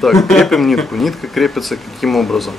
Так, крепим нитку. Нитка крепится каким образом?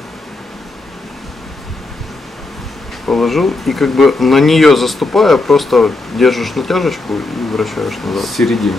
Положил и как бы на нее заступая, просто держишь натяжечку и вращаешь назад. С середины.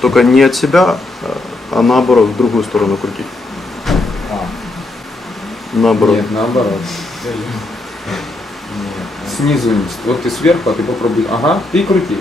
Только не от себя, а- наоборот, в другую сторону крутить. А, Наоборот. Нет, наоборот. Снизу вниз. Вот ты сверху, а ты попробуй. Ага, и крути.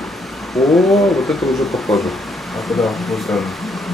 О, вот это уже похоже. а куда?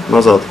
В? Назад.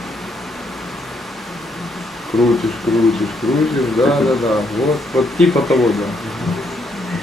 Крутишь, крутишь, крутишь, да, да, да. Вот, вот типа того, да.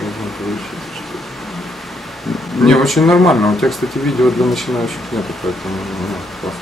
Должно получиться что-то. Не, очень нормально. У тебя, кстати, видео для начинающих нету, поэтому ну, классно.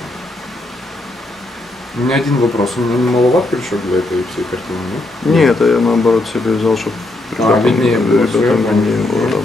У меня один вопрос. У меня не маловат крючок для этой всей картины, нет? Не, это я наоборот себе взял, чтобы А, виднее было, ребятам виднее было, да.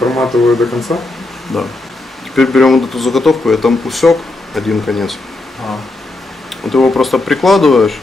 Проматываю до конца. Да. Теперь берем вот эту заготовку, я там усек один конец. А, Вот его просто прикладываешь,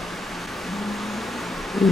как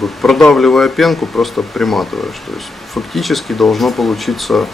бы продавливая пенку, просто приматываешь. То есть фактически должно получиться,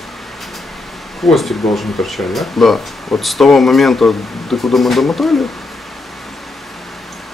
Хвостик должен торчать, да? да, вот с того момента, до куда мы домотали,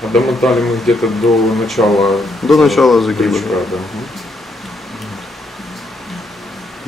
А домотали мы где-то до начала до начала загиба, да.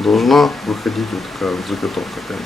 Должна выходить вот такая вот заготовка пенка.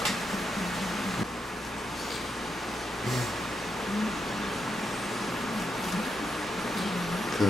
Так.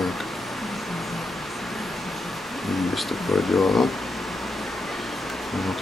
Есть такое дело, да? Вот.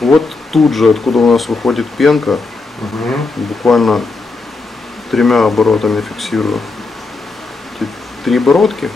Вот тут же, откуда у нас выходит пенка, Мгм. буквально тремя оборотами фиксирую. Три оборотки.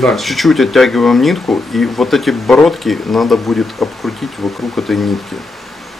Дальше. Чуть-чуть оттягиваем нитку, и вот эти бородки надо будет обкрутить вокруг этой нитки.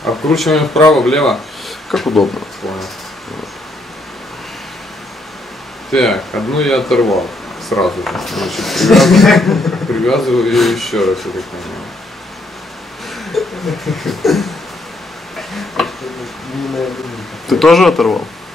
Обкручиваем вправо, влево. Как удобно. Понял. Так, одну я оторвал сразу же. Значит, привязываю, привязываю ее еще раз, я так понимаю. Ты тоже оторвал?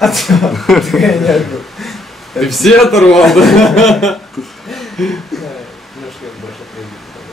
Ты все оторвал, да?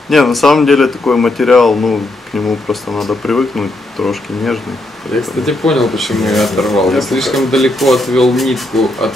Не, на самом деле такой материал, ну, к нему просто надо привыкнуть, трошки нежный. Я, кстати, понял, почему я оторвал. Я слишком далеко отвел нитку от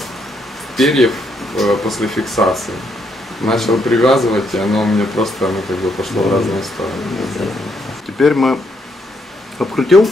перьев э, после фиксации. Начал привязывать, и оно у меня просто, ну, как бы пошло в разные стороны. Теперь мы обкрутил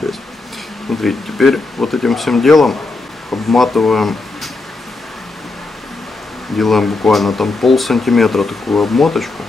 часть. Смотри, теперь вот этим всем делом обматываем, делаем буквально там пол сантиметра такую обмоточку.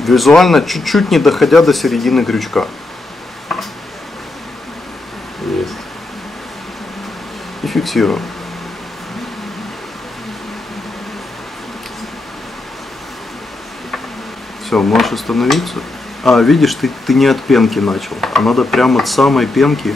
Визуально чуть-чуть не доходя до середины крючка. Есть. И фиксируем. Все, можешь остановиться. А, видишь, ты, ты не от пенки начал. А надо прямо от самой пенки.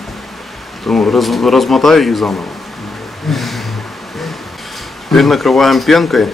Раз, размотаю и заново. Теперь накрываем пенкой.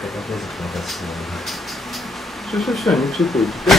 Все, все, все, не психуй. Теперь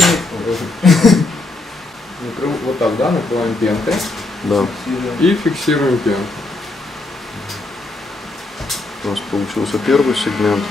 мы вот так, да, накрываем пенкой Да. и фиксируем пенку. У нас получился первый сегмент.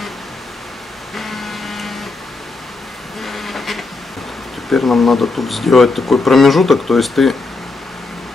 Теперь нам надо тут сделать такой промежуток, то есть ты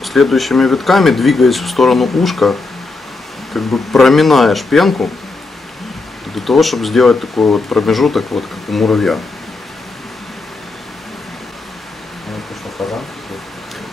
следующими витками, двигаясь в сторону ушка, как бы проминаешь пенку для того, чтобы сделать такой вот промежуток, вот как у муравья.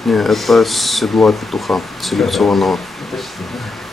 Не, это с седла петуха селекционного.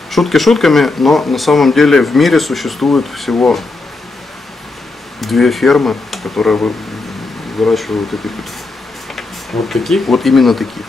Шутки шутками, но на самом деле в мире существует всего две фермы, которые вы- выращивают этих петухов. Вот таких Вот именно таких.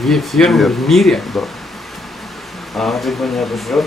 две фермы Две. в мире. Да. А рыба не обожрет?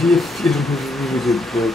Две фермы в мире, блядь.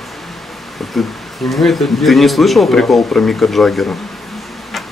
А Ты, ты делаем не слышал прикол про Мика Джаггера?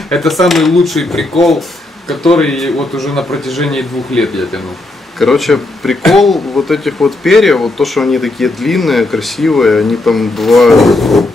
Это самый лучший прикол, который вот уже на протяжении двух лет я тяну. Короче, прикол вот этих вот перьев, вот то, что они такие длинные, красивые, они там бывают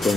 там,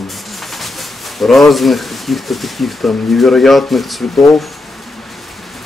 разных каких-то таких там невероятных цветов.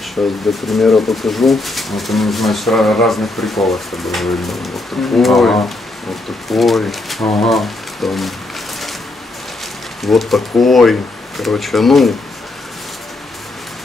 Сейчас для примера покажу. Вот он, значит, ра- разных приколов с тобой видно. Вот такой, Ага. вот такой, Ага. там, вот такой. Короче, ну,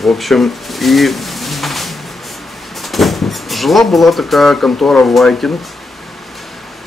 в общем, и жила была такая контора Вайкинг.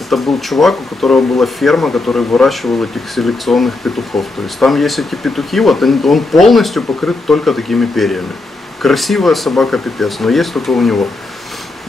Это был чувак, у которого была ферма, который выращивал этих селекционных петухов. То есть там есть эти петухи, вот он он полностью покрыт только такими перьями. Красивая собака пипец, но есть только у него.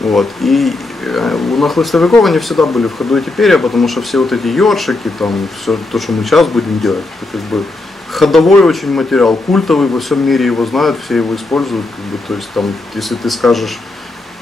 Вот. И э, у нахлыстовиков они всегда были в ходу эти перья, потому что все вот эти ёршики, там, все то, что мы сейчас будем делать, это как бы ходовой очень материал, культовый, во всем мире его знают, все его используют, как бы, то есть там, если ты скажешь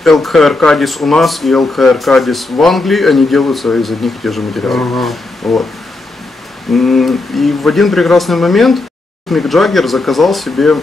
ЛК Аркадис у нас и ЛК Аркадис в Англии, они делаются из одних и тех же материалов. Ага. Вот. И в один прекрасный момент Мик Джаггер заказал себе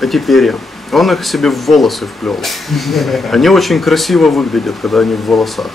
эти перья. Он их себе в волосы вплел. Они очень красиво выглядят, когда они в волосах.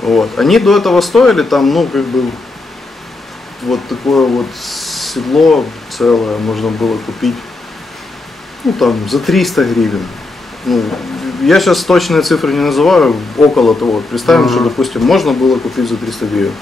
Вот. Они до этого стоили там, ну, как бы, вот такое вот седло целое можно было купить, ну, там, за 300 гривен. Ну, я сейчас точные цифры не называю, около того. Представим, Ага. что, допустим, можно было купить за 300 гривен.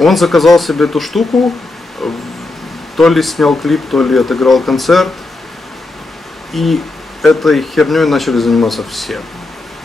Он заказал себе эту штуку, то ли снял клип, то ли отыграл концерт. И этой херней начали заниматься все.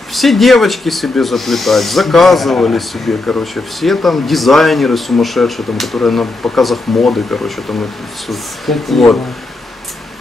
Все девочки себе заплетать, заказывали себе, короче, все там дизайнеры сумасшедшие, там, которые на показах моды, короче, там это всё. Вот.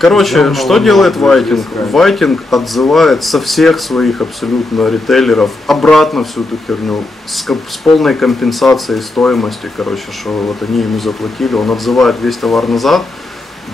Короче, Явно что делает Вайтинг? Вайтинг отзывает со всех своих абсолютно ритейлеров обратно всю эту херню с, с полной компенсацией стоимости, короче, что вот они ему заплатили, он отзывает весь товар назад,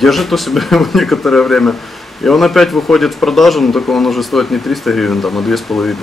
держит у себя его некоторое время, и он опять выходит в продажу, но только он уже стоит не 300 гривен, там, а 2,5.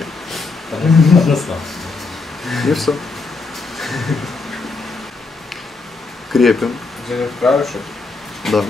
И все. Крепим, не краешек? да.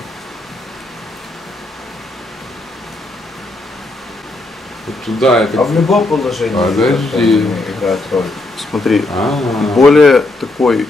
Вот туда это... А в любом положении Подожди. это играет роль. Смотри, А, более такой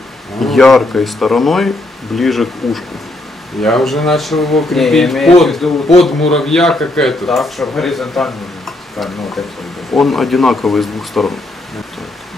яркой стороной ближе к ушку. Я уже начал его Не, крепить в под, виду- под муравья, как этот. Так, чтобы горизонтально. Ну. Он одинаковый с двух сторон.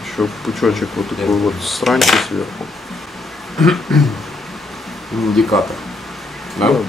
Еще пучочек вот такой вот сранчи сверху. Индикатор. Да? Ну,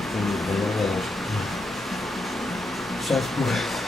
Сейчас будет.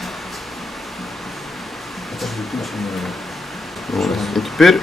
Вот. И теперь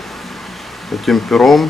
этим пером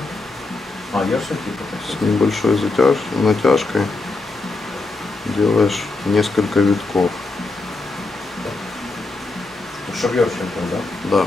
А, я с небольшой затяж, натяжкой делаешь несколько витков. Шабьешь это, да? Да.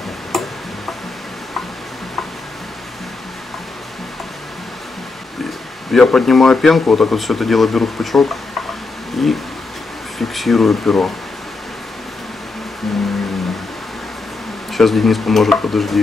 И Я поднимаю пенку, вот так вот все это дело беру в пучок и фиксирую перо. Сейчас Денис поможет, подожди.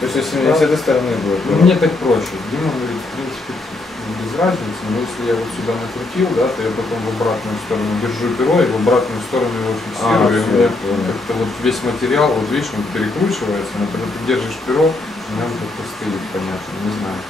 То есть, если с этой стороны будет. Ну, мне так проще. Дима говорит, в принципе, разницы, но если я вот сюда накрутил, да, то я потом в обратную сторону держу перо и в обратную сторону его фиксирую. А, и у меня как-то вот весь материал, вот видишь, он перекручивается, но когда ты держишь перо, у него как-то стоит, понятно, не знаю.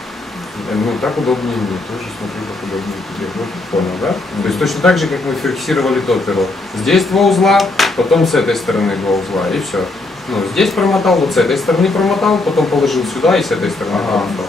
Э, Ну, так удобнее мне, тоже смотрю, как удобнее тебе. Вот, понял, да? То есть точно так же, как мы фиксировали то перо. Здесь два узла, потом с этой стороны два узла, и все. Ну, здесь промотал, вот с этой стороны промотал, потом положил сюда и с этой стороны Ага. промотал.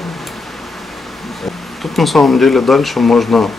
Тут на самом деле дальше можно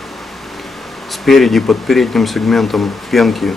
спереди под передним сегментом пенки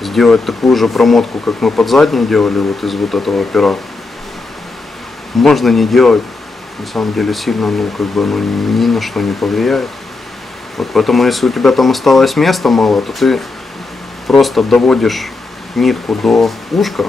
сделать такую же промотку, как мы под задней делали вот из вот этого пера. Можно не делать, на самом деле сильно, ну как бы оно ни на что не повлияет. Вот поэтому если у тебя там осталось места мало, то ты просто доводишь нитку до ушка,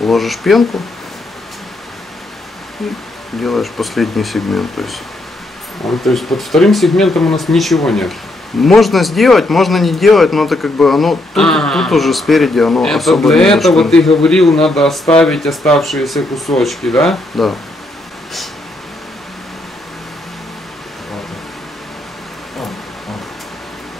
ложишь пенку делаешь последний сегмент. То есть А, То есть под вторым сегментом у нас ничего нет. можно сделать, можно не делать, но это как бы оно тут, А. тут уже спереди оно Это особо для этого ты говорил, надо оставить оставшиеся кусочки, да? Да.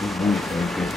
Будет, окей.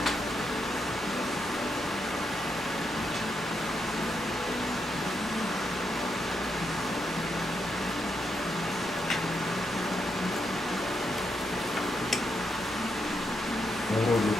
Ну, вроде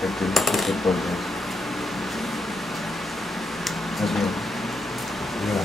как этой штукой пользоваться. Возьму. Да.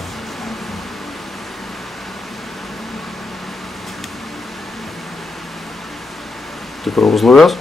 Ты про узловяз?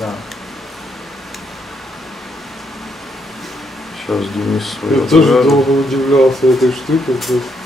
Да. Сейчас Денис свой Я тоже долго удивлялся этой штуке. просто.